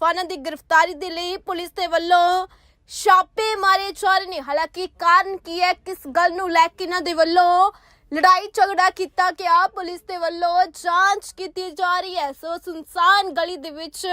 ਫਾਨਾਂ ਦੀ ਗ੍ਰਿਫਤਾਰੀ ਦੇ ਲਈ ਪੁਲਿਸ ਦੇ ਵੱਲੋਂ ਛਾਪੇ ਮਾਰੇ ਜਾ ਰਹੇ ਨੇ। ਹਾਲਾਂਕਿ ਕਾਰਨ ਕੀ ਹੈ, ਕਿਸ ਗੱਲ ਨੂੰ ਲੈ ਕੇ ਇਹਨਾਂ ਦੇ ਵੱਲੋਂ ਲੜਾਈ ਝਗੜਾ ਕੀਤਾ ਗਿਆ, ਪੁਲਿਸ ਦੇ ਵੱਲੋਂ ਜਾਂਚ ਕੀਤੀ ਜਾ ਰਹੀ ਹੈ। ਸੋ ਸੁਨਸਾਨ ਗਲੀ ਦੇ ਵਿੱਚ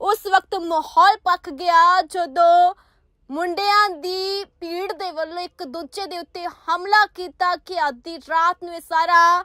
ਉਸ ਵਕਤ ਮਾਹੌਲ ਪੱਕ ਗਿਆ ਜਦੋਂ ਮੁੰਡਿਆਂ ਦੀ ਭੀੜ ਦੇ ਵੱਲੋਂ ਇੱਕ ਦੂਜੇ ਦੇ ਉੱਤੇ ਹਮਲਾ ਕੀਤਾ ਕਿ ਅੱਧੀ ਰਾਤ ਨੂੰ ਇਹ ਸਾਰਾ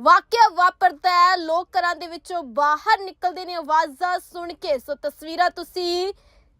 ਵਾਕਿਆ ਵਾਪਰਦਾ ਹੈ। ਲੋਕ ਘਰਾਂ ਦੇ ਵਿੱਚੋਂ ਬਾਹਰ ਨਿਕਲਦੇ ਨੇ ਆਵਾਜ਼ਾਂ ਸੁਣ ਕੇ। ਸੋ ਤਸਵੀਰਾਂ ਤੁਸੀਂ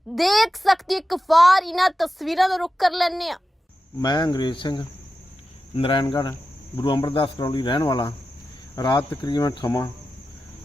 ਦੇਖ ਸਕਦੇ ਇੱਕ ਵਾਰ ਇਹਨਾਂ ਤਸਵੀਰਾਂ ਦਾ ਰੁਕ ਕਰ ਲੈਂਦੇ ਆ ਮੈਂ ਅੰਗਰੇਜ਼ ਸਿੰਘ ਨਰਾਇਣਗੜ੍ਹ ਗੁਰੂ ਅਮਰਦਾਸ ਕਲੋਨੀ ਰਹਿਣ ਵਾਲਾ। ਰਾਤ ਤਕਰੀਬਨ ਸਮਾਂ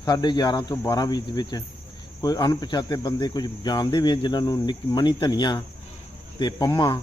11:30 ਤੋਂ 12 ਵਜੇ ਦੇ ਵਿੱਚ ਕੋਈ ਅਣਪਛਾਤੇ ਬੰਦੇ ਕੁਝ ਜਾਣਦੇ ਵੀ ਆ ਜਿਨ੍ਹਾਂ ਨੂੰ ਨਿੱਕ- ਮਨੀ ਧਨੀਆ ਤੇ ਪੰਮਾ,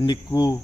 ਨਿੱਕੂ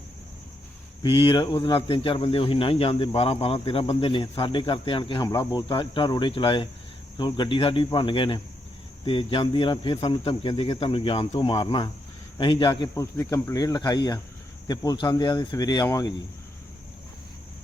ਵੀਰ, ਉਹਦੇ ਨਾਲ ਤਿੰਨ ਚਾਰ ਬੰਦੇ ਉਹੀ ਨਹੀਂ ਜਾਣਦੇ 12 12 13 ਬੰਦੇ ਨੇ। ਸਾਡੇ ਘਰ ਤੇ ਆਣ ਕੇ ਹਮਲਾ ਬੋਲਤਾ, ਇੱਟਾਂ ਰੋੜੇ ਚਲਾਏ, ਸੋ ਗੱਡੀ ਸਾਡੀ ਵੀ ਭੰਨ ਗਏ ਨੇ। ਤੇ ਜਾਂਦੀ ਰਾਂ ਫਿਰ ਸਾਨੂੰ ਧਮਕੀਆਂ ਦੇ ਕੇ ਤੁਹਾਨੂੰ ਜਾਨ ਤੋਂ ਮਾਰਨਾ। ਅਸੀਂ ਜਾ ਕੇ ਪੁਲਿਸ ਦੀ ਕੰਪਲੇਂਟ ਲਿਖਾਈ ਆ ਤੇ ਪੁਲਿਸ ਆਂਦੇ ਆ ਸਵੇਰੇ ਆਵਾਂਗੇ ਜੀ।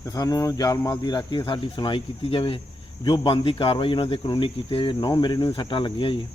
ਤੇ ਸਾਨੂੰ ਉਹਨਾਂ ਜਾਲ ਮਾਲ ਦੀ ਰਾਖੀ ਸਾਡੀ ਸੁਣਾਈ ਕੀਤੀ ਜਾਵੇ। ਜੋ ਬੰਦੀ ਕਾਰਵਾਈ ਉਹਨਾਂ ਦੇ ਕਾਨੂੰਨੀ ਕੀਤੇ ਜਾਵੇ ਨੌ ਮੇਰੇ ਨੂੰ ਵੀ ਸੱਟਾਂ ਲੱਗੀਆਂ ਜੀ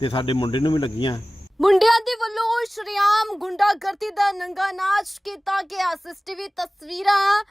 ਤੇ ਸਾਡੇ ਮੁੰਡੇ ਨੂੰ ਵੀ ਲੱਗੀਆਂ। ਮੁੰਡਿਆਂ ਵੱਲੋਂ ਸ਼੍ਰੀਆਮ ਗੁੰਡਾਗਰਦੀ ਦਾ ਨੰਗਾ ਨਾਚ ਕੀਤਾ ਗਿਆ। ਸੀਸੀਟੀਵੀ ਤਸਵੀਰਾਂ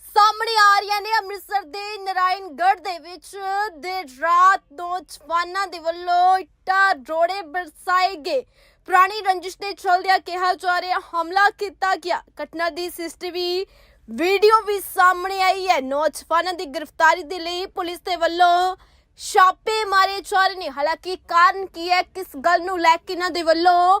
ਸਾਹਮਣੇ ਆ ਰਹੀਆਂ ਨੇ। ਅੰਮ੍ਰਿਤਸਰ ਦੇ ਨਰਾਇਣਗੜ੍ਹ ਦੇ ਵਿੱਚ ਦੇਰ ਰਾਤ ਨੌਜਵਾਨਾਂ ਦੇ ਵੱਲੋਂ ਇੱਟਾਂ ਰੋੜੇ ਬਰਸਾਏ ਗਏ। ਪੁਰਾਣੀ ਰੰਜਿਸ਼ ਦੇ ਚਲਦਿਆਂ ਕਿਹਾ ਜਾ ਰਿਹਾ, ਹਮਲਾ ਕੀਤਾ ਗਿਆ। ਘਟਨਾ ਦੀ ਸੀਸੀਟੀਵੀ ਵੀਡੀਓ ਵੀ ਸਾਹਮਣੇ ਆਈ ਹੈ। ਨੌਜਵਾਨਾਂ ਦੀ ਗ੍ਰਿਫਤਾਰੀ ਦੇ ਲਈ ਪੁਲਿਸ ਦੇ ਵੱਲੋਂ ਛਾਪੇ ਮਾਰੇ ਜਾ ਰਹੇ ਨੇ। ਹਾਲਾਂਕਿ ਕਾਰਨ ਕੀ ਹੈ, ਕਿਸ ਗੱਲ ਨੂੰ ਲੈ ਕੇ ਇਹਨਾਂ ਦੇ ਵੱਲੋਂ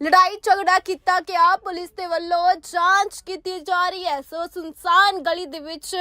ਲੜਾਈ ਝਗੜਾ ਕੀਤਾ ਗਿਆ, ਪੁਲਿਸ ਦੇ ਵੱਲੋਂ ਜਾਂਚ ਕੀਤੀ ਜਾ ਰਹੀ ਹੈ। ਸੋ ਸੁਨਸਾਨ ਗਲੀ ਦੇ ਵਿੱਚ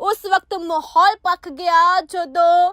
ਉਸ ਵਕਤ ਮਾਹੌਲ ਪੱਕ ਗਿਆ ਜਦੋਂ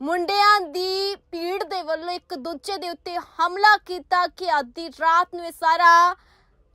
ਮੁੰਡਿਆਂ ਦੀ ਭੀੜ ਦੇ ਵੱਲੋਂ ਇੱਕ ਦੂਜੇ ਦੇ ਉੱਤੇ ਹਮਲਾ ਕੀਤਾ ਕਿ ਅੱਧੀ ਰਾਤ ਨੂੰ ਇਹ ਸਾਰਾ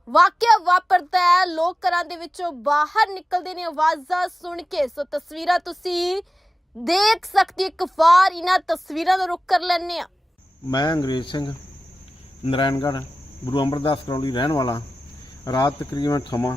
ਵਾਕਿਆ ਵਾਪਰਦਾ ਹੈ। ਲੋਕ ਘਰਾਂ ਦੇ ਵਿੱਚੋਂ ਬਾਹਰ ਨਿਕਲਦੇ ਨੇ ਆਵਾਜ਼ਾਂ ਸੁਣ ਕੇ। ਸੋ ਤਸਵੀਰਾਂ ਤੁਸੀਂ ਦੇਖ ਸਕਦੇ ਹੋ। ਇੱਕ ਵਾਰ ਇਹਨਾਂ ਤਸਵੀਰਾਂ ਦਾ ਰੁਕ ਕਰ ਲੈਣੇ ਆ ਮੈਂ ਅੰਗਰੇਜ਼ ਸਿੰਘ ਨਾਰਾਇਣਗੜ੍ਹ ਗੁਰੂ ਅਮਰਦਾਸ ਕਲੋਨੀ ਰਹਿਣ ਵਾਲਾ, ਰਾਤ ਤਕਰੀਬਨ ਸਮਾਂ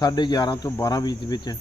11:30 ਤੋਂ 12 ਵਜੇ ਦੇ ਵਿੱਚ,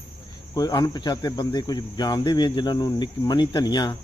ਕੋਈ ਅਣਪਛਾਤੇ ਬੰਦੇ ਕੁਝ ਜਾਣਦੇ ਵੀ ਆ, ਜਿਨ੍ਹਾਂ ਨੂੰ ਨਿੱਕ- ਮਣੀ ਧਨੀਆ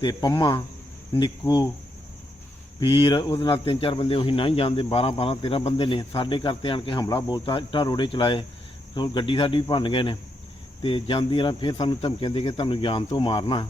ਤੇ ਪੰਮਾ, ਨਿੱਕੂ ਵੀਰ ਉਹਦੇ ਨਾਲ ਤਿੰਨ ਚਾਰ ਬੰਦੇ ਉਹੀ ਨਹੀਂ ਜਾਣਦੇ 12 12 13 ਬੰਦੇ ਨੇ, ਸਾਡੇ ਘਰ ਤੇ ਆਣ ਕੇ ਹਮਲਾ ਬੋਲਤਾ, ਇੱਟਾਂ ਰੋੜੇ ਚਲਾਏ, ਸੋ ਗੱਡੀ ਸਾਡੀ ਵੀ ਭੰਨ ਗਏ ਨੇ, ਤੇ ਜਾਂਦੀ ਰਾਂ ਫਿਰ ਸਾਨੂੰ ਧਮਕੀਆਂ ਦੇ ਕੇ ਤੁਹਾਨੂੰ ਜਾਨ ਤੋਂ ਮਾਰਨਾ।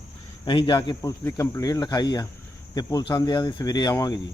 ਅਸੀਂ ਜਾ ਕੇ ਪੁਲਿਸ ਦੀ ਕੰਪਲੇਂਟ ਲਿਖਾਈ ਆ, ਤੇ ਪੁਲਿਸ ਆਂਦੇ ਆ ਵੀ ਸਵੇਰੇ ਆਵਾਂਗੇ ਜੀ।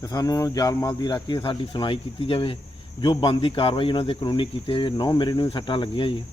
ਤੇ ਸਾਨੂੰ ਉਹਨਾਂ ਨੂੰ ਜਾਲ ਮਾਲ ਦੀ ਰਾਖੀ ਸਾਡੀ ਸੁਣਾਈ ਕੀਤੀ ਜਾਵੇ। ਜੋ ਬੰਦੀ ਕਾਰਵਾਈ ਉਹਨਾਂ ਦੇ ਕਾਨੂੰਨੀ ਕੀਤੇ ਜਾਵੇ ਨੌ ਮੇਰੇ ਨੂੰ ਵੀ ਸੱਟਾਂ ਲੱਗੀਆਂ ਜੀ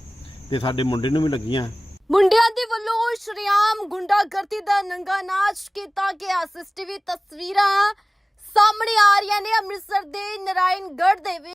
ਤੇ ਸਾਡੇ ਮੁੰਡੇ ਨੂੰ ਵੀ ਲੱਗੀਆਂ। ਮੁੰਡਿਆਂ ਦੇ ਵੱਲੋਂ ਸ਼੍ਰੀਆਮ ਗੁੰਡਾਗਰਦੀ ਦਾ ਨੰਗਾ ਨਾਚ ਕੀਤਾ ਗਿਆ। ਸੀਸੀਟੀਵੀ ਤਸਵੀਰਾਂ ਸਾਹਮਣੇ ਆ ਰਹੀਆਂ ਨੇ ਅੰਮ੍ਰਿਤਸਰ ਦੇ ਨਰਾਇਣਗੜ੍ਹ ਦੇ ਵਿੱਚ।